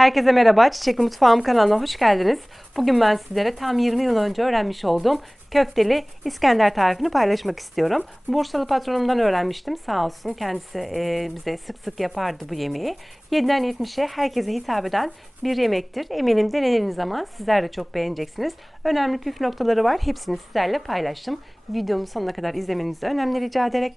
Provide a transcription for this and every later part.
Herkese merhaba, Çiçekli Mutfağım kanalına hoş geldiniz. Bugün ben sizlere tam 20 yıl önce öğrenmiş olduğum köfteli İskender tarifini paylaşmak istiyorum. Bursalı patronumdan öğrenmiştim. Sağ olsun kendisi e, bize sık sık yapardı bu yemeği. 7'den 70'e herkese hitap eden bir yemektir. Eminim denediğiniz zaman sizler de çok beğeneceksiniz. Önemli püf noktaları var. Hepsini sizlerle paylaştım. Videomu sonuna kadar izlemenizi önemli rica ederek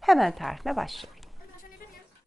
hemen tarifime başlıyorum.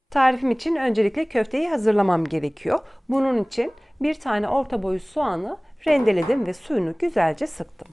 Tarifim için öncelikle köfteyi hazırlamam gerekiyor. Bunun için bir tane orta boyu soğanı rendeledim ve suyunu güzelce sıktım.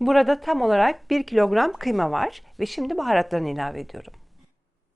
Burada tam olarak 1 kilogram kıyma var ve şimdi baharatlarını ilave ediyorum.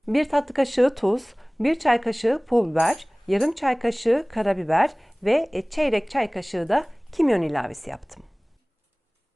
1 tatlı kaşığı tuz, 1 çay kaşığı pul biber, yarım çay kaşığı karabiber ve çeyrek çay kaşığı da kimyon ilavesi yaptım.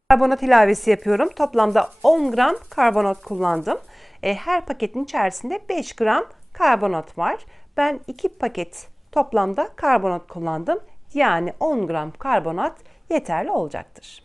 Karbonat ilavesi yapıyorum. Toplamda 10 gram karbonat kullandım. E, her paketin içerisinde 5 gram karbonat var. Ben 2 paket toplamda karbonat kullandım. Yani 10 gram karbonat yeterli olacaktır.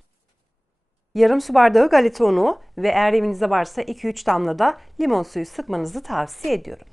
Yarım su bardağı galeta unu ve eğer evinizde varsa 2-3 damla da limon suyu sıkmanızı tavsiye ediyorum.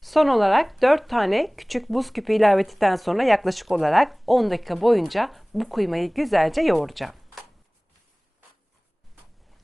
Son olarak 4 tane küçük buz küpü ilave ettikten sonra yaklaşık olarak 10 dakika boyunca bu kıymayı güzelce yoğuracağım.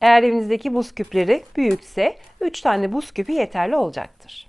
Eğer evinizdeki buz küpleri büyükse 3 tane buz küpü yeterli olacaktır.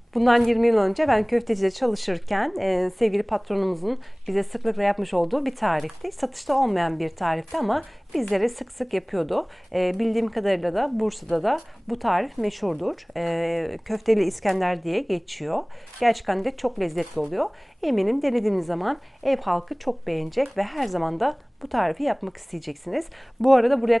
Bundan 20 yıl önce ben köftecide çalışırken e, sevgili patronumuzun bize sıklıkla yapmış olduğu bir tarifti. Satışta olmayan bir tarifti ama bizlere sık sık yapıyordu. E, bildiğim kadarıyla da Bursa'da da bu tarif meşhurdur. E, köfteli İskender diye geçiyor. Gerçekten de çok lezzetli oluyor. Eminim denediğiniz zaman ev halkı çok beğenecek ve her zaman da bu tarifi yapmak isteyeceksiniz. Bu arada buraya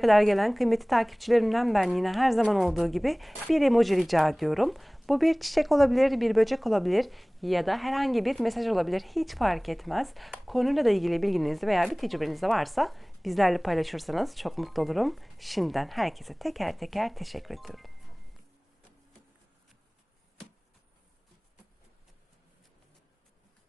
kadar gelen kıymetli takipçilerimden ben yine her zaman olduğu gibi bir emoji rica ediyorum. Bu bir çiçek olabilir, bir böcek olabilir ya da herhangi bir mesaj olabilir. Hiç fark etmez. Konuyla da ilgili bilginiz veya bir tecrübeniz de varsa bizlerle paylaşırsanız çok mutlu olurum. Şimdiden herkese teker teker teşekkür ediyorum.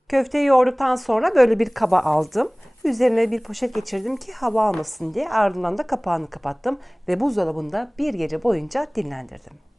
Köfteyi yoğurduktan sonra böyle bir kaba aldım. Üzerine bir poşet geçirdim ki hava almasın diye. Ardından da kapağını kapattım ve buzdolabında bir gece boyunca dinlendirdim.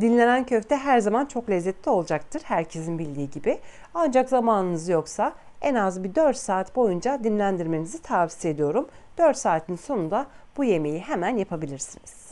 Dinlenen köfte her zaman çok lezzetli olacaktır herkesin bildiği gibi. Ancak zamanınız yoksa en az bir 4 saat boyunca dinlendirmenizi tavsiye ediyorum. 4 saatin sonunda bu yemeği hemen yapabilirsiniz.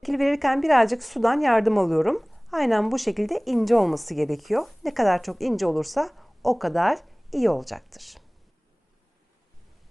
Şekil verirken birazcık sudan yardım alıyorum. Aynen bu şekilde ince olması gerekiyor. Ne kadar çok ince olursa o kadar iyi olacaktır.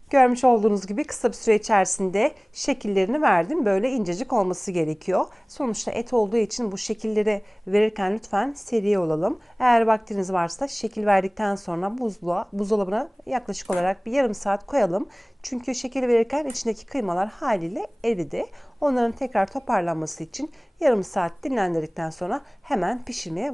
Görmüş olduğunuz gibi kısa bir süre içerisinde şekillerini verdim. Böyle incecik olması gerekiyor. Sonuçta et olduğu için bu şekilleri verirken lütfen seri olalım. Eğer vaktiniz varsa şekil verdikten sonra buzluğa, buzdolabına yaklaşık olarak bir yarım saat koyalım. Çünkü şekil verirken içindeki kıymalar haliyle eridi. Onların tekrar toparlanması için yarım saat dinlendirdikten sonra hemen pişirmeye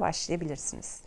başlayabilirsiniz.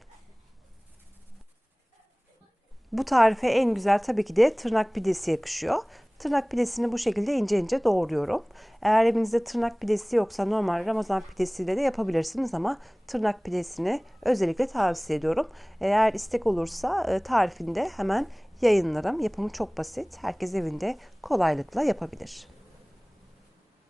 Bu tarife en güzel tabii ki de tırnak pidesi yakışıyor. Tırnak pidesini bu şekilde ince ince doğruyorum. Eğer evinizde tırnak pidesi yoksa normal Ramazan pidesiyle de yapabilirsiniz ama tırnak pidesini özellikle tavsiye ediyorum. Eğer istek olursa e, tarifinde hemen yayınlarım. Yapımı çok basit. Herkes evinde kolaylıkla yapabilir.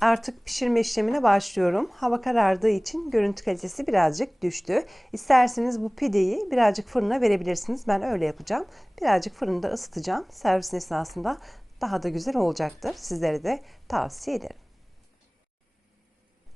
Artık pişirme işlemine başlıyorum. Hava karardığı için görüntü kalitesi birazcık düştü. İsterseniz bu pideyi birazcık fırına verebilirsiniz. Ben öyle yapacağım. Birazcık fırında ısıtacağım. Servis esnasında daha da güzel olacaktır. Sizlere de tavsiye ederim.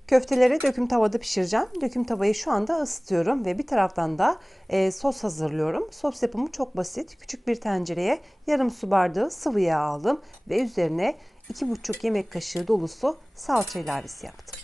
Köfteleri döküm tavada pişireceğim. Döküm tavayı şu anda ısıtıyorum ve bir taraftan da e, sos hazırlıyorum. Sos yapımı çok basit. Küçük bir tencereye yarım su bardağı sıvı yağ aldım ve üzerine 2,5 yemek kaşığı dolusu salça ilavesi yaptım.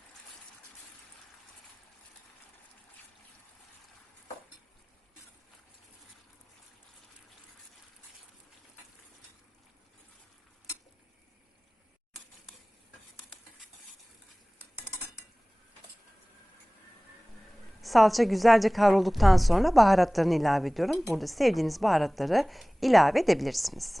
Salça güzelce kavrulduktan sonra baharatlarını ilave ediyorum. Burada sevdiğiniz baharatları ilave edebilirsiniz.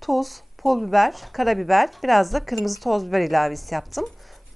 Tuz, pul biber, karabiber, biraz da kırmızı toz biber ilavesi yaptım.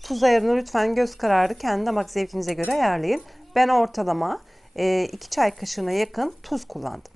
Tuz ayarını lütfen göz kararı kendi damak zevkinize göre ayarlayın. Ben ortalama 2 çay kaşığına yakın tuz kullandım.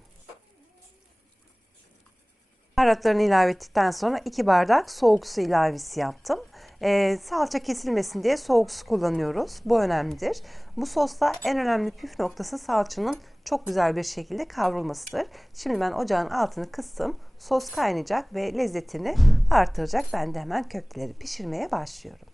Baharatlarını ilave ettikten sonra 2 bardak soğuk su ilavesi yaptım. Ee, salça kesilmesin diye soğuk su kullanıyoruz. Bu önemlidir. Bu sosta en önemli püf noktası salçanın çok güzel bir şekilde kavrulmasıdır. Şimdi ben ocağın altını kıstım. Sos kaynayacak ve lezzetini artıracak. Ben de hemen köfteleri pişirmeye başlıyorum.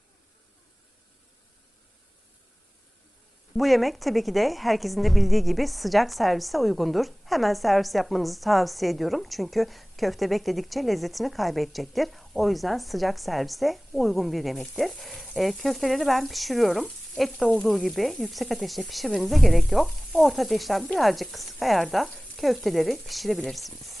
Bu yemek tabii ki de herkesin de bildiği gibi sıcak servise uygundur. Hemen servis yapmanızı tavsiye ediyorum. Çünkü köfte bekledikçe lezzetini kaybedecektir. O yüzden sıcak servise uygun bir yemektir. E, köfteleri ben pişiriyorum. Ette olduğu gibi yüksek ateşte pişirmenize gerek yok. Orta ateşten birazcık kısık ayarda köfteleri pişirebilirsiniz.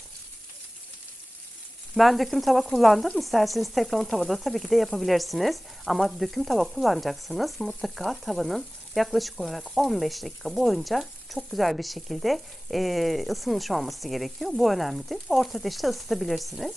Ben döküm tava kullandım. İsterseniz teflon tavada tabii ki de yapabilirsiniz. Ama döküm tava kullanacaksınız. Mutlaka tavanın yaklaşık olarak 15 dakika boyunca çok güzel bir şekilde e, ısınmış olması gerekiyor. Bu önemlidir. Orta ateşte ısıtabilirsiniz.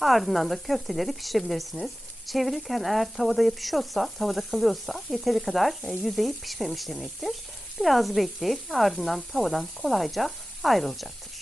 Ardından da köfteleri pişirebilirsiniz. Çevirirken eğer tavada yapışıyorsa, tavada kalıyorsa yeteri kadar e, yüzeyi pişmemiş demektir. Biraz bekleyip ardından tavadan kolayca ayrılacaktır.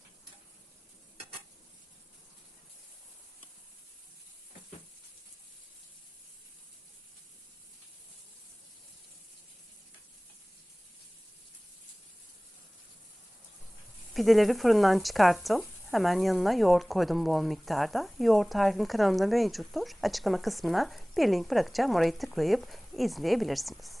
Pideleri fırından çıkarttım. Hemen yanına yoğurt koydum bol miktarda. Yoğurt tarifim kanalımda mevcuttur. Açıklama kısmına bir link bırakacağım. Orayı tıklayıp izleyebilirsiniz.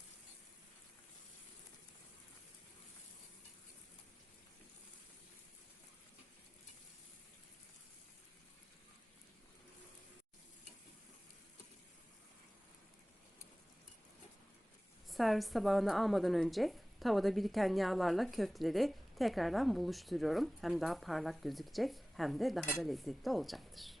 Servis tabağına almadan önce tavada biriken yağlarla köfteleri tekrardan buluşturuyorum. Hem daha parlak gözükecek hem de daha da lezzetli olacaktır.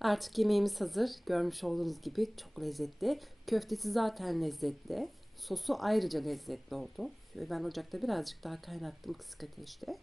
Artık yemeğimiz hazır. Görmüş olduğunuz gibi çok lezzetli. Köftesi zaten lezzetli. Sosu ayrıca lezzetli oldu. Ben ocakta birazcık daha kaynattım kısık ateşte.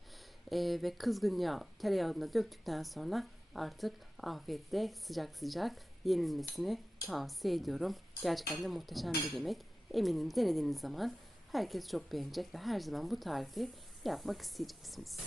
Ee, ve kızgın yağ tereyağını döktükten sonra artık afiyetle sıcak sıcak yenilmesini tavsiye ediyorum. Gerçekten de muhteşem bir yemek. Eminim denediğiniz zaman herkes çok beğenecek ve her zaman bu tarifi yapmak isteyeceksiniz.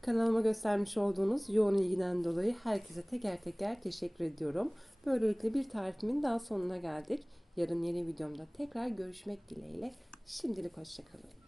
Kanalıma göstermiş olduğunuz yoğun ilgiden dolayı herkese teker teker teşekkür ediyorum. Böylelikle bir tarifimin daha sonuna geldik. Yarın yeni videomda tekrar görüşmek dileğiyle. Şimdilik hoşçakalın.